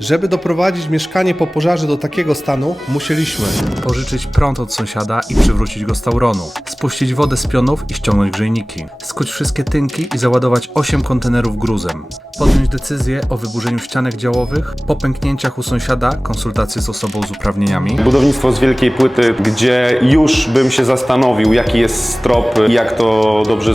Żeby doprowadzić mieszkanie po pożarze do takiego stanu, musieliśmy Pożyczyć prąd od sąsiada i przywrócić go z tauronu. Spuścić wodę z pionów i ściągnąć grzejniki. Skuć wszystkie tynki i załadować 8 kontenerów gruzem. Podjąć decyzję o wyburzeniu ścianek działowych, po pęknięciach u sąsiada konsultacje z osobą z uprawnieniami. Budownictwo z wielkiej płyty, gdzie już bym się zastanowił, jaki jest strop i jak to dobrze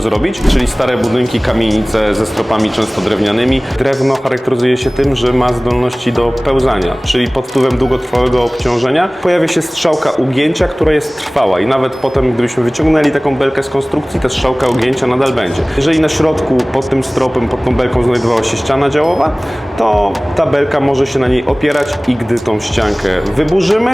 zrobić, czyli stare budynki, kamienice ze stropami często drewnianymi. Drewno charakteryzuje się tym, że ma zdolności do pełzania, czyli pod wpływem długotrwałego obciążenia pojawia się strzałka ugięcia, która jest trwała i nawet potem, gdybyśmy wyciągnęli taką belkę z konstrukcji, ta strzałka ugięcia nadal będzie. Jeżeli na środku pod tym stropem, pod tą belką znajdowała się ściana działowa, to ta belka może się na niej opierać i gdy tą ściankę wyburzymy,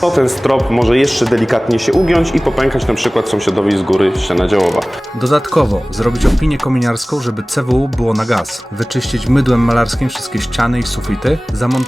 to ten strop może jeszcze delikatnie się ugiąć i popękać na przykład sąsiadowi z góry ściana działowa. Dodatkowo zrobić opinię kominiarską, żeby CWU było na gaz. Wyczyścić mydłem malarskim wszystkie ściany i sufity, zamontować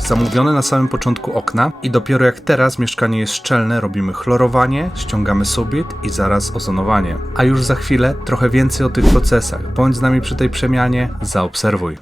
zamówione na samym początku okna i dopiero jak teraz mieszkanie jest szczelne, robimy chlorowanie, ściągamy subit i zaraz ozonowanie. A już za chwilę trochę więcej o tych procesach. Bądź z nami przy tej przemianie, zaobserwuj.